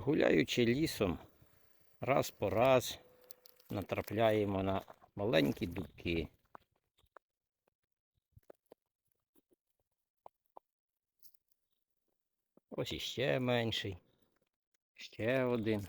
Гуляючи лісом, раз по раз натрапляємо на маленькі дубки. Ось іще менший. Ще один.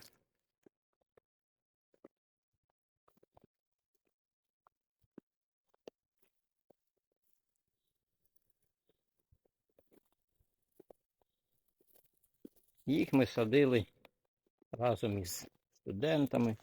Їх ми садили разом із студентами,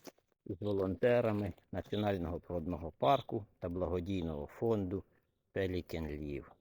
із волонтерами Національного природного парку та благодійного фонду Пелікен Львів.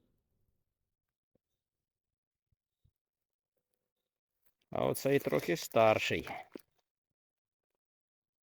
А оцей трохи старший.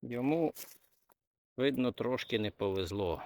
Йому, видно, трошки не повезло.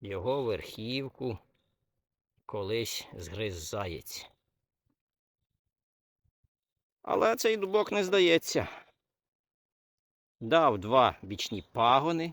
Його верхівку колись згриз заєць. Але цей дубок не здається. Дав два бічні пагони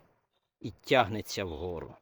і тягнеться вгору.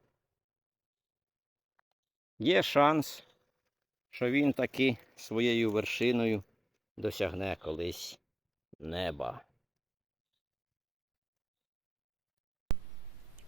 Є шанс, що він таки своєю вершиною досягне колись неба.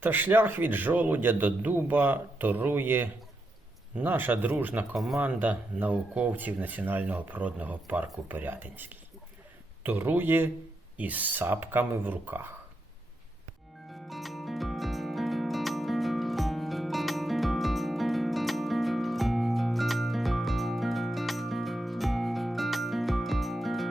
Та шлях від жолудя до дуба торує наша дружна команда науковців Національного природного парку Пирятинський. Торує із сапками в руках.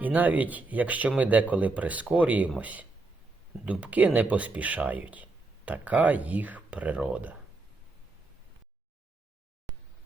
І навіть якщо ми деколи прискорюємось, дубки не поспішають. Така їх природа.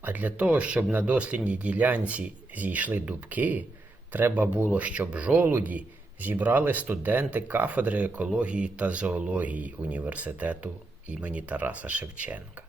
А для того, щоб на дослідній ділянці зійшли дубки, треба було, щоб жолуді зібрали студенти кафедри екології та зоології університету імені Тараса Шевченка.